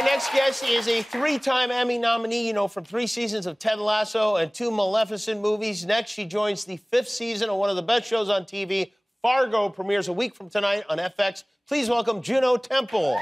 our next guest is a three-time Emmy nominee, you know, from three seasons of Ted Lasso and two Maleficent movies. Next, she joins the fifth season of one of the best shows on TV. Fargo premieres a week from tonight on FX. Please welcome Juno Temple.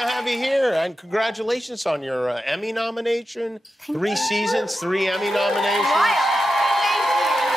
To have you here, and congratulations on your uh, Emmy nomination. three seasons, three Emmy nominations.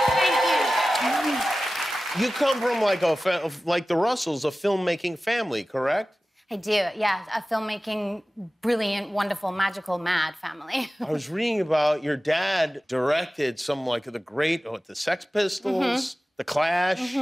Thank you. Thank you. You come from like a like the Russells, a filmmaking family, correct? I do, yeah. A filmmaking, brilliant, wonderful, magical, mad family. I was reading about your dad directed some like the great, what, the Sex Pistols, The Clash,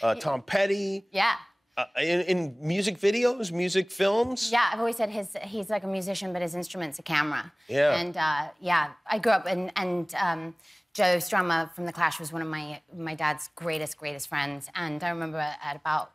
uh, Tom Petty. yeah. Uh, in, in music videos, music films. Yeah, I've always said his, he's like a musician, but his instrument's a camera. Yeah. And uh, yeah, I grew up and, and um, Joe Strummer from The Clash was one of my, my dad's greatest, greatest friends. And I remember at about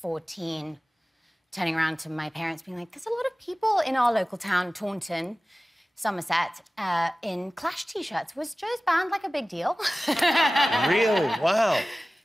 14, turning around to my parents being like, there's a lot of people in our local town, Taunton, Somerset, uh, in Clash t-shirts. Was Joe's band like a big deal? Really? Wow.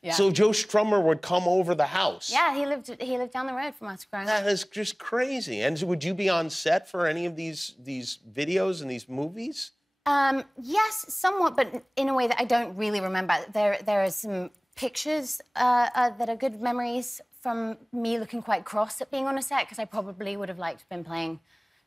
Yeah. So Joe Strummer would come over the house. yeah, he lived, he lived down the road from us growing up. That is just crazy. And would you be on set for any of these these videos and these movies? Um, yes, somewhat, but in a way that I don't really remember. There, there are some pictures uh, uh, that are good memories from me looking quite cross at being on a set because I probably would have liked to have been playing,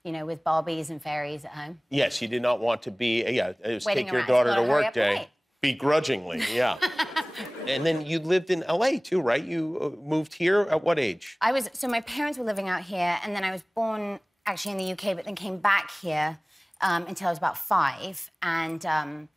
you know, with Barbies and fairies at home. Yes, you did not want to be. Yeah, it was Waiting take your daughter Gotta work day begrudgingly. Yeah. and then you lived in L.A. too, right? You uh, moved here at what age? I was so my parents were living out here, and then I was born actually in the UK, but then came back here um, until I was about five, and um,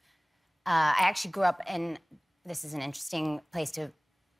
uh, I actually grew up in. This is an interesting place to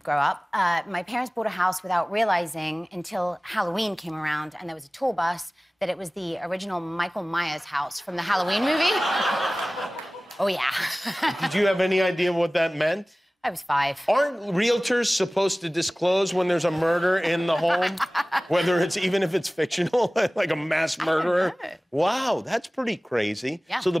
grow up. Uh, my parents bought a house without realizing until Halloween came around, and there was a tour bus that it was the original Michael Myers house from the Halloween movie. oh yeah, Did you have any idea what that meant? I was five. Aren't realtors supposed to disclose when there's a murder in the home? Whether it's even if it's fictional, like a mass murderer? Wow, that's pretty crazy. Yeah. So the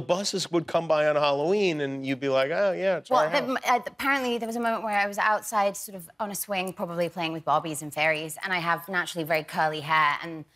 buses would come by on Halloween and you'd be like, oh, yeah, it's Well, the, uh, apparently there was a moment where I was outside, sort of on a swing, probably playing with Barbies and fairies, and I have naturally very curly hair, and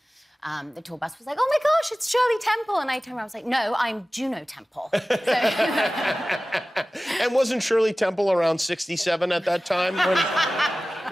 um, the tour bus was like, "Oh my gosh, it's Shirley Temple," and I turned around, I was like, "No, I'm Juno Temple." So, And wasn't Shirley Temple around 67 at that time when,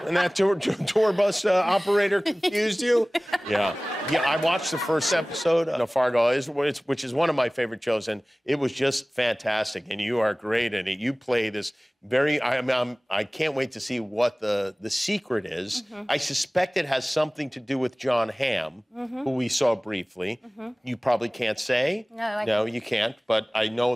when that tour, tour bus uh, operator confused you? Yeah. Yeah, I watched the first episode of Fargo, is- which is one of my favorite shows, and it was just fantastic. And you are great in it. You play this very, I mean, I'm, I can't wait to see what the, the secret is. Mm-hmm. I suspect it has something to do with Jon Hamm, mm-hmm. who we saw briefly. Mm-hmm. You probably can't say. No, I No, you can't, but I know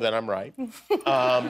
that I'm right. um,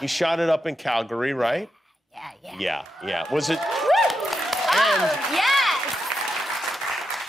you shot it up in Calgary, right? yeah, yeah. Yeah, yeah. Was it? Oh, yes.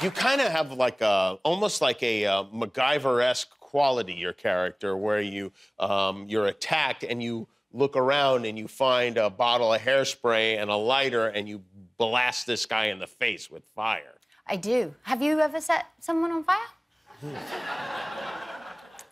You kind of have like a, almost like a uh, MacGyver-esque quality, your character, where you um, you're attacked and you look around and you find a bottle of hairspray and a lighter and you blast this guy in the face with fire. I do. Have you ever set someone on fire?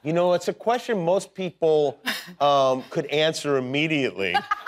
You know, it's a question most people um, could answer immediately.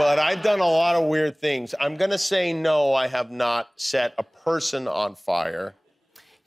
but I've done a lot of weird things. I'm going to say no, I have not set a person on fire.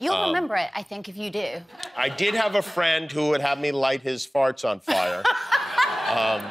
You'll Um, remember it, I think, if you do. I did have a friend who would have me light his farts on fire. um,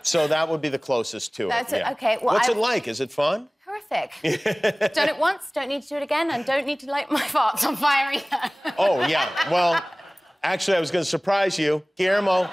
so that would be the closest to That's it. it, yeah. okay, well, What's I- it like? Is it fun? Horrific. Done it once, don't need to do it again, and don't need to light my farts on fire either. Oh, yeah. Well, actually, I was going to surprise you. Guillermo.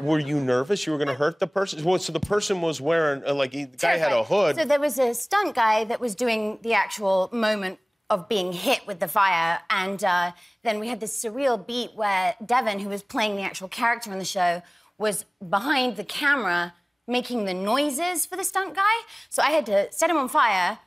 Were you nervous you were going to hurt the person? Well, so the person was wearing, uh, like, he, the guy had a hood. So there was a stunt guy that was doing the actual moment of being hit with the fire, and uh, then we had this surreal beat where Devon, who was playing the actual character in the show, was behind the camera making the noises for the stunt guy. So I had to set him on fire,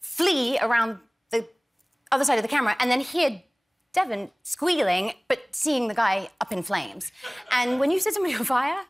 flee around the other side of the camera, and then hear Devon squealing, but seeing the guy up in flames. And when you set somebody on fire,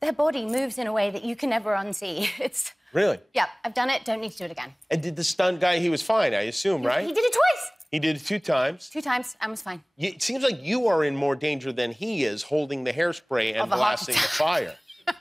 their body moves in a way that you can never unsee. It's Really? yeah, I've done it. Don't need to do it again. And did the stunt guy? He was fine, I assume, right? He did it twice, He did it two times. two times, and was fine. You- It seems like you are in more danger than he is, holding the hairspray and Of a heart blasting the fire.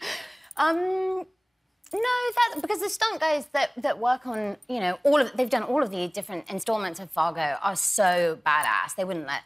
Um, no, that because the stunt guys that that work on, you know, all of they've done all of the different installments of Fargo are so badass. They wouldn't let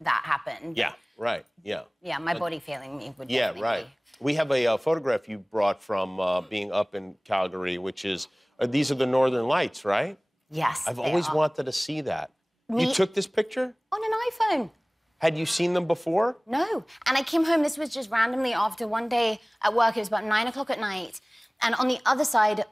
that happen. Yeah, right. Yeah. Yeah, my body feeling me would. Yeah, right. We have a uh, photograph you brought from uh, being up in Calgary, which is uh, these are the Northern Lights, right? Yes. I've always are. wanted to see that. You took this picture? on an iPhone. Had you seen them before? No. And I came home, this was just randomly after one day at work, it was about nine o'clock at night. And on the other side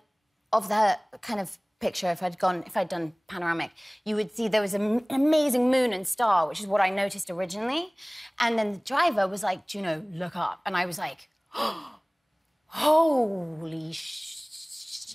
of that kind of picture, if I'd gone, if I'd done panoramic, you would see there was an amazing moon and star, which is what I noticed originally. And then the driver was like, Juno, look up. And I was like, holy sh-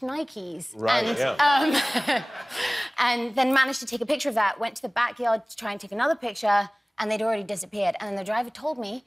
Nikes. Right, and, yeah. um, and then managed to take a picture of that, went to the backyard to try and take another picture, and they'd already disappeared. And then the driver told me,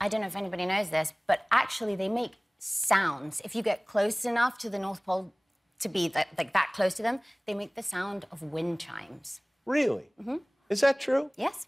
I don't know if anybody knows this, but actually they make sounds. If you get close enough to the North Pole to be that, like that close to them, they make the sound of wind chimes. Really? Mm-hmm. Is that true? Yes?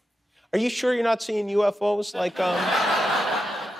Are you sure you're not seeing UFOs like um,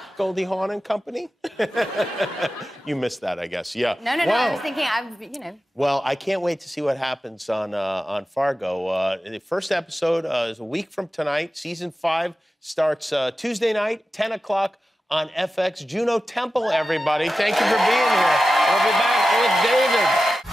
Goldie Hawn and Company? you missed that, I guess. Yeah. No, no, no. I Wow. was thinking, I, you know, Well, I can't wait to see what happens on uh, on Fargo. Uh, the first episode uh, is a week from tonight. Season five starts uh, Tuesday night, 10 o'clock on FX. Juno Temple, everybody. Thank you for being here. We'll be back with David.